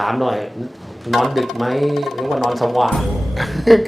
ถามหน่อย นอนดึกไหมหรือว่านอนสว่าง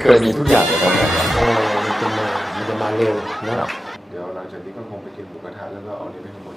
เคยมีทุกอย่างเลยครับเออมันจะมามันจะมาเร็วนะเดี๋ยวหลังจากนี้ก็คงไปกินหมูกระทะแล้วก็เอานี้ไปข้างบน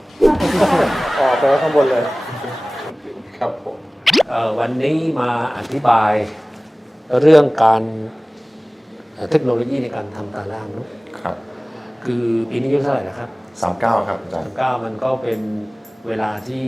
ออกไปไว้ข้างบนเลย ครับผมเอ่อวันนี้มาอธิบายเรื่องการเอ่อเทคโนโลยีในการทำตาล่างเนอะครับคือปีนี้อายุเท่าไหร่นะครับสามเก้าครับอาจารย์สามเก้ามันก็เป็นเวลาที่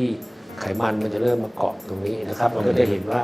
ไขมันมันจะเริ่มมาเกาะตรงนี้นะครับเราก็จะเห็นว่า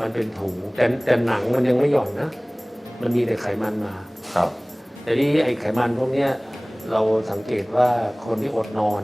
มันเป็นถุงแต่แต่หนังมันยังไม่หย่อนนะ มันมีแต่ไขมันมา ครับ แต่นี่ไอ้ไขมันพวกเนี้ยเราสังเกตว่าคนที่อดนอน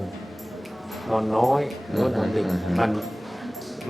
นอนน้อยหรือว่านอนดึกมัน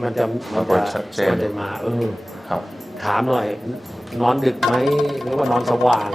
มันจะมันจะมันจะมา เออครับถามหน่อย นอนดึกไหมหรือว่านอนสว่าง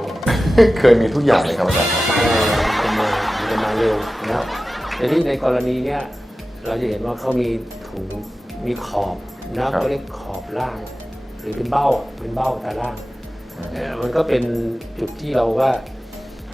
เคยมีทุกอย่างเลยครับอาจารย์ครับเออมันจะมามันจะมาเร็วนะครับแต่ที่ในกรณีเนี้ย เราจะเห็นว่าเขามีถุงมีขอบนะเขาเรียกขอบล่าง หรือเป็นเบ้าเป็นเบ้าตาล่างเอ่อมันก็เป็นจุดที่เราว่า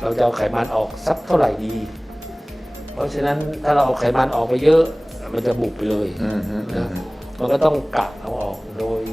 เราจะเอาไขมันออกสักเท่าไหร่ดี เพราะฉะนั้นถ้าเราเอาไขมันออกไปเยอะ มันจะบุบไปเลยอืมฮึอืนะมฮึมันก็ต้องกะเอาออกโดย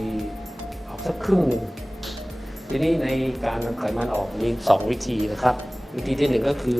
ออกสักครึ่งหนึ่งทีนี้ในการนำไขมันออกมีสองวิธีนะครับ วิธีที่หนึ่งก็คือ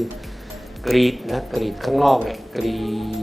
กรีดนะกรีดข้างนอกเนี่ยกรี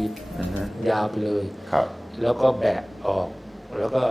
ดอืมฮึยาวไปเลย ครับ แล้วก็แบะออก แล้วก็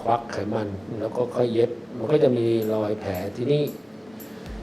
ควักไขมัน แล้วก็ค่อยเย็บ มันก็จะมีรอยแผลที่นี่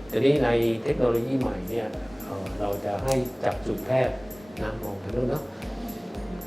แต่นี้ในเทคโนโลยีใหม่เนี่ยเอ่อเราจะให้จับจุดแพทย์นะมองทางนู้นเนาะ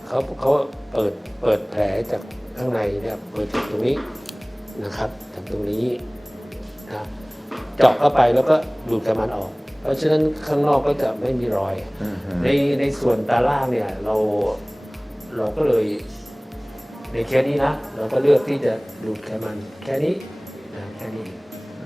เขาเขาเปิดเปิดแผลจากข้างในเนี่ยเปิดจากตรงนี้นะครับจากตรงนี้นะเจาะเข้าไปแล้วก็ดูดไขมันออก เพราะฉะนั้นข้างนอกก็จะไม่มีรอยอืมฮึในในส่วนตาล่างเนี่ยเราเราก็เลยในแค่นี้นะ เราก็เลือกที่จะดูดไขมันแค่นี้นะแค่นี้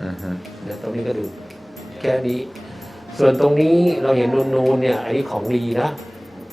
อืมฮึนะตรงนี้ก็ดูดแค่นี้ ส่วนตรงนี้เราเห็นนูนๆเนี่ยอันนี้ของดีนะ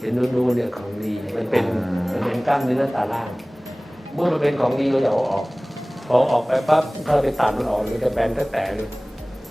เห็นนูนๆเนี่ยของดีมันเป็นมันเป็นกล้ามเนื้อตาล่าง เมื่อมันเป็นของดีเราจะเอาออกพอออกไปปั๊บถ้าเราไปตัดมันออกมันจะแบนแต่แต่เลย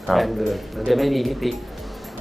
ครับแบนเลยมันจะไม่มีมิติ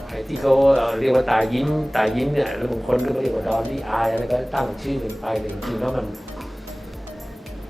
ไอ้ที่เขาเอ่อเรียกว่าตายิ้มตายิ้มเนี่ยแล้วบางคนก็เรียกว่าดอลลี่อายอะไรก็ตั้งชื่อเป็นไปแต่จริงๆแล้วมัน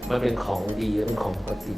มันเป็นของดีและเป็นของปกติ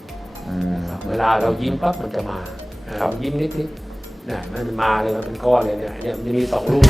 อืมนะครับเวลาเรายิ้มปั๊บมันจะมาอ่าครับยิ้มนิดนิดๆเนี่ยมันมาเลยมันเป็นก้อนเลยเนี่ยเนี่ยมันจะมีสองลูก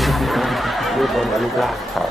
ลูกบนกับลูกล่างครับ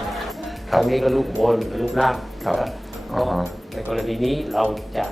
คราวนี้ก็ลูกบนกับลูกล่างครับนะอ่าฮะในกรณีนี้เราจะ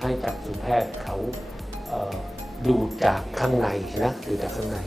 ให้จักษุแพทย์เขาเอ่อดูจากข้างในนะดูจากข้างใน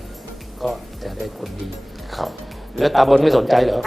ก็จะได้ผลดี ครับ แล้วตาบนไม่สนใจเหรอ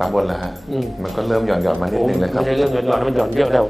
ตามบนแล้วฮะ อืมมันก็เริ่มหย่อนหย่อนๆมานิดนึงเลยครับ ไม่ใช่เรื่องเงินหย่อนมันหย่อนเยอะแล้ว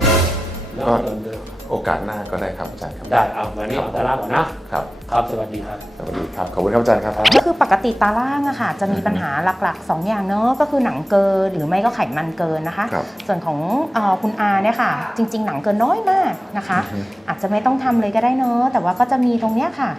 นะก็หย่อนเยอะโอกาสหน้าก็ได้ครับอาจารย์ครับ ได้เอาวันนี้เอาตาล่างก่อนนะ ครับ ครับ สวัสดีครับ สวัสดีครับ ขอบคุณครับอาจารย์ครับ ก็คือปกติตาล่างอะค่ะจะมีปัญหาหลักๆ 2 อย่างเนอะก็คือหนังเกินหรือไม่ก็ไขมันเกินนะคะ ครับ ส่วนของเออคุณอาเนี่ยค่ะ จริง ๆ หนังเกินน้อยมากนะคะอือฮึอาจจะไม่ต้องทำเลยก็ได้เนอะแต่ว่าก็จะมีตรงเนี้ยค่ะ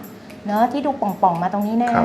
เนอะที่ดูป่องๆมาตรงนี้นะครับ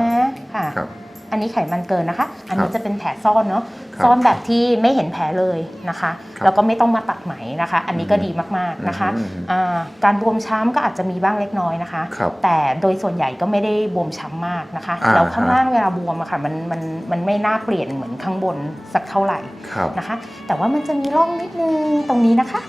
ค่ะ ครับ อันนี้ไขมันเกินนะคะ อันนี้ครับจะเป็นแผลซ่อนเนาะครับซ่อนแบบที่ไม่เห็นแผลเลยนะคะ ครับแล้วก็ไม่ต้องมาตัดไหมนะคะ อันนี้ก็ดีมากๆนะคะอืมอ่าการบวมช้ำก็อาจจะมีบ้างเล็กน้อยนะคะ ครับ แต่โดยส่วนใหญ่ก็ไม่ได้บวมช้ำมากนะคะอ่า แล้วข้างล่างเวลาบวมอะค่ะมันมันมันไม่น่าเปลี่ยนเหมือนข้างบนสักเท่าไหร่ครับ นะคะ แต่ว่ามันจะมีร่องนิดนึงตรงนี้นะคะ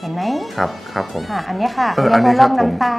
เห็นไหมครับ ครับผม ค่ะ อันเนี้ยค่ะเออเรียกอันนี้ว่าร่องครับผม น้ำตา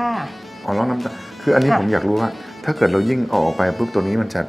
อ๋อร้องน้ำตา คืออันนี้ค่ะผมอยากรู้ว่า ถ้าเกิดเรายิ่งเอาออกไปปุ๊บตัวนี้มันจะ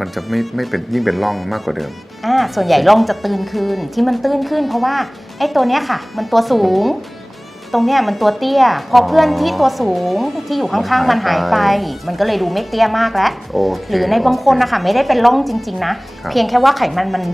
มันจะไม่ไม่เป็นยิ่งเป็นร่องมากกว่าเดิม อ่าส่วนใหญ่ร่องจะตื้นขึ้นที่มันตื้นขึ้น เพราะว่าไอ้ตัวเนี้ยค่ะ มันตัวสูง ตรงเนี้ยมันตัวเตี้ย พอเพื่อนที่ตัวสูงที่อยู่ข้างๆมัมันนหาหายยไป ไป มันก็เลยดูไม่เตี้ยมากแล้ว โอเค หรือในบางคนนะคะไม่ได้เป็นร่องจริง ๆ นะ ครับ เพียงแค่ว่าไขมันมัน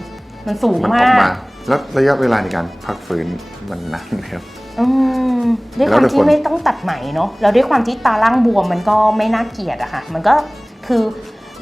มันสูงมันอมาอกกมา แล้วระยะเวลาในการพักฟื้นมันนานไหมครับ อืม ด้วยความแล้วแต่ที่คนไม่ต้องตัดไหมเนาะแล้วด้วยความที่ตาล่างบวมมันก็ไม่น่าเกลียดอะค่ะ มันก็คือ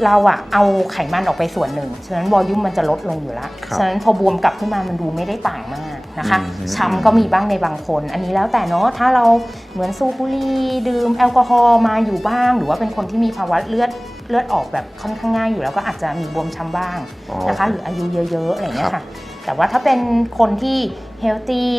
เราอะเอาไขมันออกไปส่วนหนึ่ง ฉะนั้นวอลลุ่มมันจะลดลงอยู่แล้วครับฉะนั้นพอบวมกลับขึ้นมามันดูไม่ได้ต่างมากนะคะอืมช้ำก็มีบ้างในบางคน อันนี้แล้วแต่เนาะ ถ้าเราเหมือนสูบบุหรี่ดื่มแอลกอฮอล์มาอยู่บ้าง หรือว่าเป็นคนที่มีภาวะเลือดเลือดออกแบบค่อนข้างง่ายอยู่แล้วก็อาจจะมีบวมช้ำบ้างอ๋อนะคะ หรืออายุเยอะๆอะไรอย่างเงี้ยครัค่ะบ แต่ว่าถ้าเป็นคนที่เฮลตี้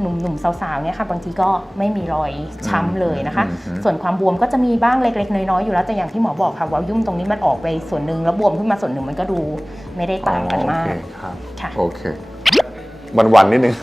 หนุ่มหนุ่มๆสาวๆเนี่ยค่ะบางทีก็ไม่มีรอยช้ำเลยนะคะอืมอืมส่วนความบวมก็จะมีบ้างเล็กๆ น้อยๆอยู่แล้วแต่อย่างที่หมอบอกค่ะวอลยุ่มตรงนี้มันออกไปส่วนหนึ่งแล้วบวมขึ้นมาส่วนหนึ่งมันก็ดูไม่ได้ต่างกันมากอ๋อโอเคครับค่ะโอเควันวันๆนิดนึง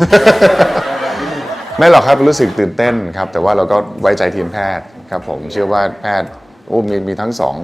ไม่หรอกครับรู้สึกตื่นเต้นครับ แต่ว่าเราก็ไว้ใจทีมแพทย์ครับผมเชื่อว่าแพทย์โอ้มีมีทั้งสอง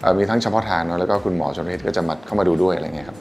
เอ่อมีทั้งเฉพาะทางเนอะแล้วก็คุณหมอชนทิศก็จะมาเข้ามาดูด้วยอะไรเงี้ยครับ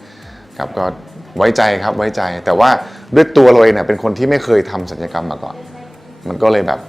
ครับก็ไว้ใจครับไว้ใจ แต่ว่าด้วยตัวเราเองเนี่ยเป็นคนที่ไม่เคยทำศัลยกรรมมาก่อน มันก็เลยแบบ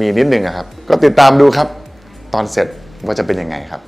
มีนิดนึงครับ ก็ติดตามดูครับ ตอนเสร็จว่าจะเป็นยังไงครับ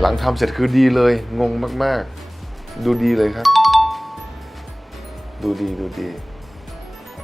หลังทำเสร็จคือดีเลยงงมาก ๆ ดูดีเลยครับ ดูดีดูดี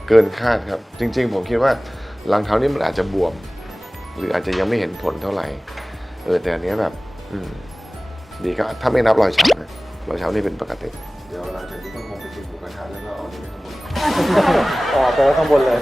เกินคาดครับ จริง ๆ ผมคิดว่าหลังเท้านี่มันอาจจะบวม หรืออาจจะยังไม่เห็นผลเท่าไหร่ เออแต่อันเนี้ยแบบ อืม ดีครับถ้าไม่นับรอยช้ำนะรอยช้ำนี่เป็นปกติ เดี๋ยวหลังจากนี้ก็คงไปกินหมูกระทะแล้วก็เอาที่ไปทำบุญออกไปข้างบนเลย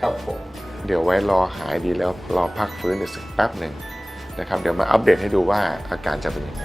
ครับผมเดี๋ยวไว้รอหายดีแล้วรอพักฟื้นอีกสักแป๊บหนึ่งนะครับ เดี๋ยวมาอัปเดตให้ดูว่าอาการจะเป็นยังไง